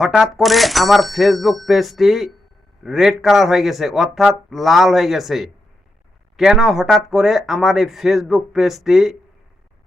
হঠাৎ করে আমার ফেসবুক পেজটি রেড কালার হয়ে গেছে, অর্থাৎ লাল হয়ে গেছে। কেন হঠাৎ করে আমার এই ফেসবুক পেজটি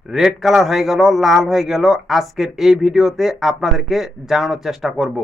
রেড কালার হয়ে গেল, লাল হয়ে গেল? আজকের এই ভিডিওতে আপনাদেরকে জানানোর চেষ্টা করব।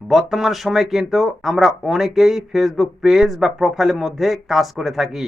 বর্তমান সময় কিন্তু আমরা অনেকেই ফেসবুক পেজ বা প্রোফাইলের মধ্যে কাজ করে থাকি।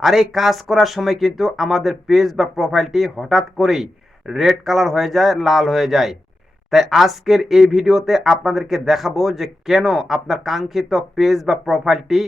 আর এই কাজ করার সময় কিন্তু আমাদের পেজ বা প্রোফাইলটি হঠাৎ করেই রেড কালার হয়ে যায়, লাল হয়ে যায়। তাই আজকের এই ভিডিওতে আপনাদেরকে দেখাবো যে কেন আপনার কাঙ্ক্ষিত পেজ বা প্রোফাইলটি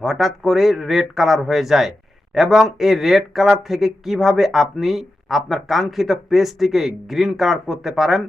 হঠাৎ করে রেড কালার হয়ে যায় এবং এই রেড কালার থেকে কীভাবে আপনি আপনার কাঙ্ক্ষিত পেজটিকে গ্রিন কালার করতে পারেন,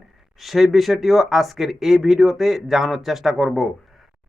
সেই বিষয়টিও আজকের এই ভিডিওতে জানানোর চেষ্টা করব।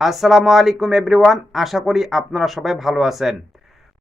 আসসালামু আলাইকুম, এভরিওয়ান। আশা করি আপনারা সবাই ভালো আছেন।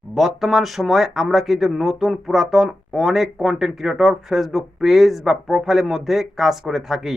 বর্তমান সময়ে আমরা কিন্তু নতুন, পুরাতন অনেক কন্টেন্ট ক্রিয়েটর ফেসবুক পেজ বা প্রোফাইলের মধ্যে কাজ করে থাকি।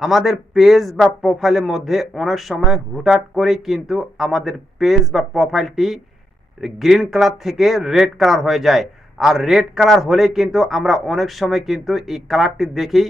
আমাদের পেজ বা প্রোফাইলের মধ্যে অনেক সময় হুটাট করেই কিন্তু আমাদের পেজ বা প্রোফাইলটি গ্রিন কালার থেকে রেড কালার হয়ে যায়। আর রেড কালার হলে কিন্তু আমরা অনেক সময় কিন্তু এই কালারটি দেখেই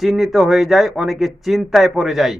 চিহ্নিত হয়ে যায় অনেকে চিন্তায় পড়ে যায়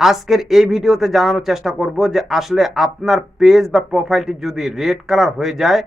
আজকের এই ভিডিওতে জানানোর চেষ্টা করব যে আসলে আপনার পেজ বা প্রোফাইলটি যদি রেড কালার হয়ে যায়,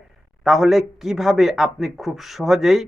তাহলে কীভাবে আপনি খুব সহজেই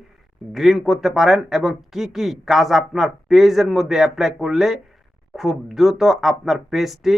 গ্রিন করতে পারেন এবং কি কি কাজ আপনার পেজের মধ্যে অ্যাপ্লাই করলে খুব দ্রুত আপনার পেজটি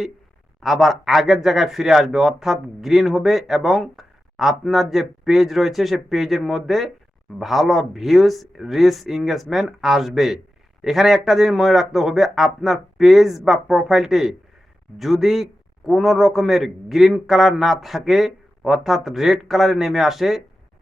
আবার আগের জায়গায় ফিরে আসবে। অর্থাৎ গ্রিন হবে এবং আপনার যে পেজ রয়েছে, সে পেজের মধ্যে ভালো ভিউজ, রিচ, এঙ্গেজমেন্ট আসবে। এখানে একটা জিনিস মনে রাখতে হবে, আপনার পেজ বা প্রোফাইলটি যদি কোনো রকমের গ্রিন কালার না থাকে, অর্থাৎ রেড কালারে নেমে আসে,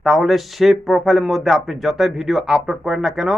তাহলে সেই প্রোফাইলের মধ্যে আপনি যতই ভিডিও আপলোড করেন না কেন,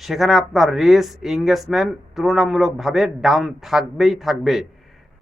সেখানে আপনার রিচ এঙ্গেজমেন্ট তুলনামূলকভাবে ডাউন থাকবেই থাকবে।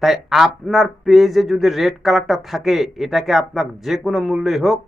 তাই আপনার পেজে যদি রেড কালারটা থাকে, এটাকে আপনার যে কোনো মূল্যই হোক,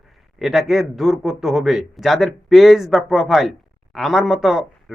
এটাকে দূর করতে হবে। যাদের পেজ বা প্রোফাইল আমার মতো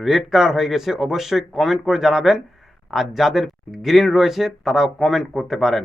রেড কালার হয়ে গেছে, অবশ্যই কমেন্ট করে জানাবেন। আর যাদের গ্রিন রয়েছে, তারাও কমেন্ট করতে পারেন।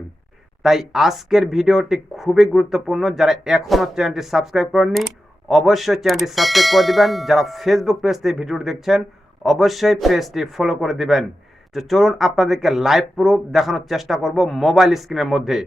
তাই আজকের ভিডিওটি খুবই গুরুত্বপূর্ণ। যারা এখনও চ্যানেলটি সাবস্ক্রাইব করেননি, অবশ্যই চ্যানেলটি সাবস্ক্রাইব করে দিবেন। যারা ফেসবুক পেজ থেকে ভিডিওটি দেখছেন, অবশ্যই পেজটি ফলো করে দিবেন। তো চলুন আপনাদেরকে লাইভ প্রুফ দেখানোর চেষ্টা করব মোবাইল স্ক্রিনের মধ্যে।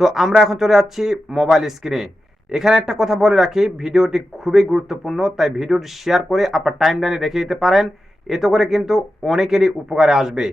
তো আমরা এখন চলে যাচ্ছি মোবাইল স্ক্রিনে এখানে একটা কথা বলে রাখি, ভিডিওটি খুবই গুরুত্বপূর্ণ, তাই ভিডিওটি শেয়ার করে আপনার টাইম লাইনে রেখে দিতে পারেন। এতে করে কিন্তু অনেকেরই উপকারে আসবে।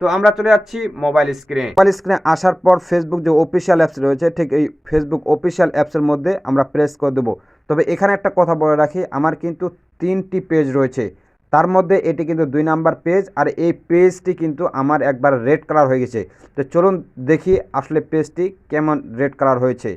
তো আমরা চলে যাচ্ছি মোবাইল স্ক্রিনে মোবাইল স্ক্রিনে আসার পর ফেসবুক যে অফিসিয়াল অ্যাপস রয়েছে, ঠিক এই ফেসবুক অফিসিয়াল অ্যাপসের মধ্যে আমরা প্রেস করে দেবো। তবে এখানে একটা কথা বলে রাখি, আমার কিন্তু তিনটি পেজ রয়েছে। তার মধ্যে এটি কিন্তু দুই নাম্বার পেজ আর এই পেজটি কিন্তু আমার একবার রেড কালার হয়ে গেছে। তো চলুন দেখি আসলে পেজটি কেমন রেড কালার হয়েছে।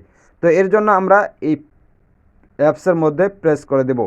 তো এর জন্য আমরা এই অ্যাপসের মধ্যে প্রেস করে দেব।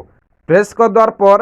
প্রেস করে দেওয়ার পর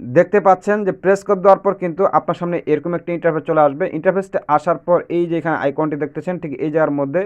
দেখতে পাচ্ছেন যে প্রেস করে দেওয়ার পর কিন্তু আপনার সামনে এরকম একটি ইন্টারফেস চলে আসবে। ইন্টারফেসটা আসার পর এই যে এখানে আইকনটি দেখতেছেন, ঠিক এই জায়গার মধ্যে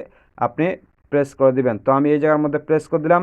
আপনি প্রেস করে দিবেন। তো আমি এই জায়গার মধ্যে প্রেস করে দিলাম।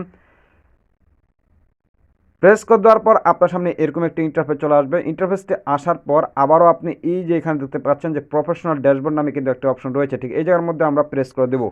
প্রেস করে দেওয়ার পর আপনার সামনে এরকম একটি ইন্টারফেস চলে আসবে। ইন্টারফেসটি আসার পর আবারও আপনি এই যে এখানে দেখতে পাচ্ছেন যে প্রফেশনাল ড্যাশবোর্ড নামে কিন্তু একটা অপশন রয়েছে। ঠিক এই জায়গার মধ্যে আমরা প্রেস করে দেব।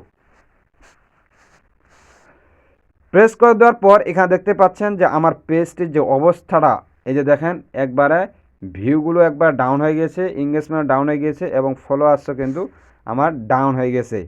প্রেস করে দেওয়ার পর এখানে দেখতে পাচ্ছেন যে আমার পেজটির যে অবস্থাটা, এই যে দেখেন, একবারে ভিউগুলো একবার ডাউন হয়ে গেছে এঙ্গেজমেন্ট ডাউন হয়ে গেছে এবং ফলোয়ার্সও কিন্তু আমার ডাউন হয়ে গেছে।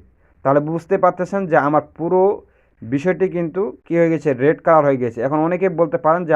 তাহলে বুঝতে পারতেছেন যে আমার পুরো বিষয়টি কিন্তু কী হয়ে গেছে? রেড কালার হয়ে গেছে। এখন অনেকে বলতে পারেন যে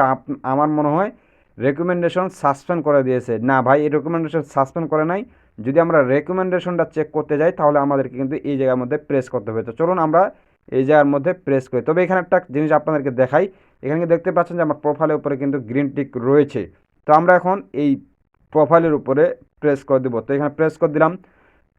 আমার মনে হয় রেকমেন্ডেশন সাসপেন্ড করে দিয়েছে। না ভাই, এই রেকমেন্ডেশন সাসপেন্ড করে নাই। যদি আমরা রেকমেন্ডেশনটা চেক করতে যাই, তাহলে আমাদেরকে কিন্তু এই জায়গার মধ্যে প্রেস করতে হবে। তো চলুন আমরা এই জায়গার মধ্যে প্রেস করে। তবে এখানে একটা জিনিস আপনাদেরকে দেখাই। এখানে দেখতে পাচ্ছেন যে আমার প্রোফাইলের উপরে কিন্তু গ্রিন টিক রয়েছে। তো আমরা এখন এই প্রোফাইলের উপরে প্রেস করে দেবো। তো এখানে প্রেস করে দিলাম।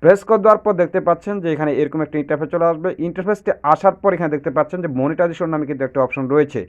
প্রেস করে দেওয়ার পর দেখতে পাচ্ছেন যে এখানে এরকম একটা ইন্টারফেস চলে আসবে। ইন্টারফেসটি আসার পর এখানে দেখতে পাচ্ছেন যে মনিটাইজেশন নামে কিন্তু একটা অপশন রয়েছে।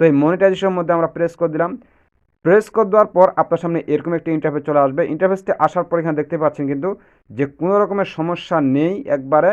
তো এই মনিটাইজেশনের মধ্যে আমরা প্রেস করে দিলাম। প্রেস করে দেওয়ার পর আপনার সামনে এরকম একটি ইন্টারফেস চলে আসবে। ইন্টারফেসটি আসার পর এখানে দেখতে পাচ্ছেন কিন্তু যে কোনো রকমের সমস্যা নেই। একবারে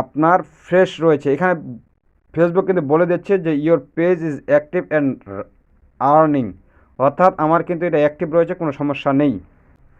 আপনার ফ্রেশ রয়েছে। এখানে ফেসবুক কিন্তু বলে দিচ্ছে যে your page is active and earning অর্থাৎ আমার কিন্তু এটা অ্যাক্টিভ রয়েছে, কোনো সমস্যা নেই।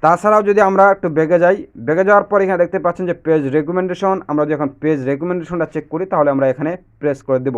তাছাড়াও যদি আমরা একটু বেগে যাই, বেগে যাওয়ার পর এখানে দেখতে পাচ্ছেন যে পেজ রেকমেন্ডেশন আমরা যখন পেজ রেকমেন্ডেশনটা চেক করি, তাহলে আমরা এখানে প্রেস করে দেব।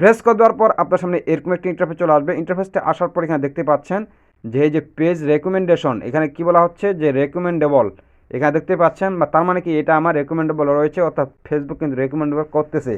প্রেস করে দেওয়ার পর আপনার সামনে এরকম একটি ইন্টারফেস চলে আসবে। ইন্টারফেসটা আসার পর এখানে দেখতে পাচ্ছেন যে, এই যে পেজ রেকমেন্ডেশন এখানে কি বলা হচ্ছে? যে রেকমেন্ডেবল এখানে দেখতে পাচ্ছেন, বা তার মানে কি এটা আমার রেকমেন্ডেবল রয়েছে, অর্থাৎ ফেসবুক কিন্তু রেকমেন্ডেবল করতেছে।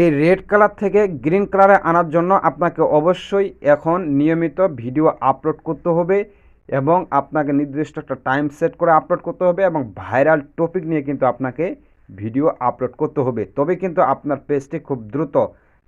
এই রেড কালার থেকে গ্রিন কালারে আনার জন্য আপনাকে অবশ্যই এখন নিয়মিত ভিডিও আপলোড করতে হবে এবং আপনাকে নির্দিষ্ট একটা টাইম সেট করে আপলোড করতে হবে এবং ভাইরাল টপিক নিয়ে কিন্তু আপনাকে ভিডিও আপলোড করতে হবে। তবে কিন্তু আপনার পেজটি খুব দ্রুত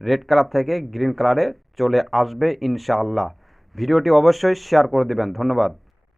রেড কালার থেকে গ্রিন কালারে চলে আসবে ইনশাআল্লাহ। ভিডিওটি অবশ্যই শেয়ার করে দেবেন। ধন্যবাদ।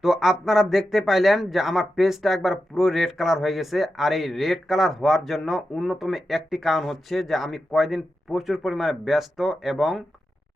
তো আপনারা দেখতে পাইলেন যে আমার পেজটা একবার পুরো রেড কালার হয়ে গেছে। আর এই রেড কালার হওয়ার জন্য অন্যতম একটি কারণ হচ্ছে যে আমি কয়দিন প্রচুর পরিমাণে ব্যস্ত এবং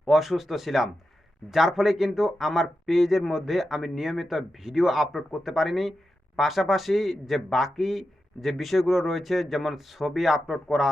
অসুস্থ ছিলাম। যার ফলে কিন্তু আমার পেজের মধ্যে আমি নিয়মিত ভিডিও আপলোড করতে পারিনি। পাশাপাশি যে বাকি যে বিষয়গুলো রয়েছে, যেমন ছবি আপলোড করা,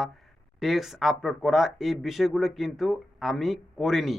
টেক্সট আপলোড করা, এই বিষয়গুলো কিন্তু আমি করিনি।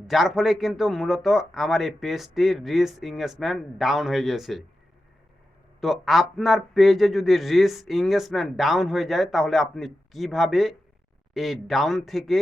যার ফলে কিন্তু মূলত আমার এই পেজটি রিস ইংগেজমেন্ট ডাউন হয়ে গেছে তো আপনার পেজে যদি রিস ইংগেজমেন্ট ডাউন হয়ে যায়, তাহলে আপনি কীভাবে এই ডাউন থেকে,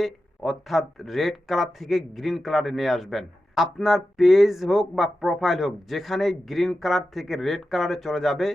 অর্থাৎ রেড কালার থেকে গ্রিন কালারে নিয়ে আসবেন? আপনার পেজ হোক বা প্রোফাইল হোক, যেখানে গ্রিন কালার থেকে রেড কালারে চলে যাবে,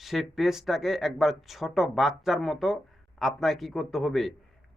সেই পেজটাকে একবার ছোট বাচ্চার মতো আপনাকে কি করতে হবে?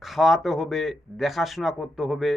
খাওয়াতে হবে, দেখাশোনা করতে হবে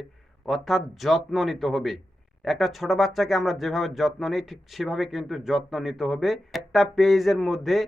অর্থাৎ যত্ন নিতে হবে। একটা ছোট বাচ্চাকে আমরা যেভাবে যত্ন নিই, ঠিক সেভাবে কিন্তু যত্ন নিতে হবে। একটা পেজের মধ্যে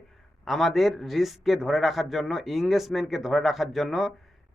আমাদের রিস্ককে ধরে রাখার জন্য ইংগেজমেন্টকে ধরে রাখার জন্য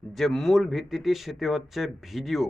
যে মূল ভিত্তিটি সেটি হচ্ছে ভিডিও।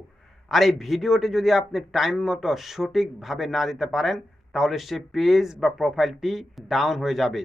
আর এই ভিডিওটি যদি আপনি টাইম মতো সঠিকভাবে না দিতে পারেন, তাহলে সে পেজ বা প্রোফাইলটি ডাউন হয়ে যাবে।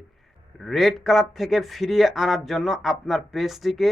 রেড কালার থেকে ফিরিয়ে আনার জন্য আপনার পেজটিকে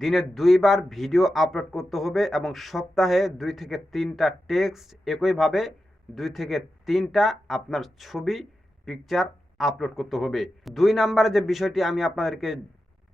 দিনে দুইবার ভিডিও আপলোড করতে হবে এবং সপ্তাহে দুই থেকে তিনটা টেক্সট একইভাবে দুই থেকে তিনটা আপনার ছবি পিকচার আপলোড করতে হবে। দুই নাম্বারে যে বিষয়টি আমি আপনাদেরকে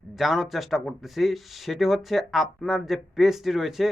জানানোর চেষ্টা করতেছি, সেটি হচ্ছে আপনার যে পেজটি রয়েছে,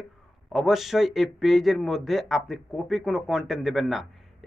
অবশ্যই এই পেজের মধ্যে আপনি কপি কোনো কন্টেন্ট দেবেন না।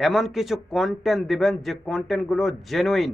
এমন কিছু কন্টেন্ট দেবেন যে কন্টেন্টগুলো জেনুইন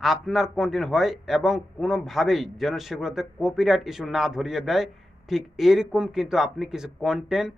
আপনার কন্টেন্ট হয় এবং কোনোভাবেই যেন সেগুলোতে কপিরাইট ইস্যু না ধরিয়ে দেয়। ঠিক এরকম কিন্তু আপনি কিছু কন্টেন্ট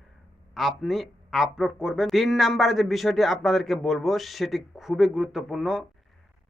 আপনি আপলোড করবেন। তিন নাম্বারে যে বিষয়টি আপনাদেরকে বলব, সেটি খুবই গুরুত্বপূর্ণ।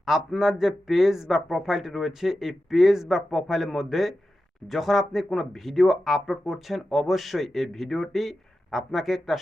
আপনার যে পেজ বা প্রোফাইলটি রয়েছে, এই পেজ বা প্রোফাইলের মধ্যে যখন আপনি কোনো ভিডিও আপলোড করছেন, অবশ্যই এই ভিডিওটি আপনাকে একটা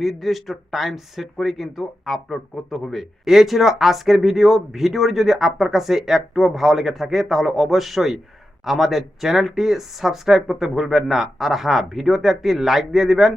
নির্দিষ্ট টাইম সেট করে কিন্তু আপলোড করতে হবে। এই ছিল আজকের ভিডিও ভিডিওর যদি আপনার কাছে একটুও ভালো লেগে থাকে, তাহলে অবশ্যই আমাদের চ্যানেলটি সাবস্ক্রাইব করতে ভুলবেন না। আর হ্যাঁ ভিডিওতে একটি লাইক দিয়ে দিবেন।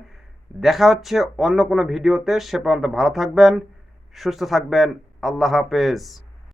দেখা হচ্ছে অন্য কোনো ভিডিওতে সে পর্যন্ত ভালো থাকবেন, সুস্থ থাকবেন। আল্লাহ হাফেজ।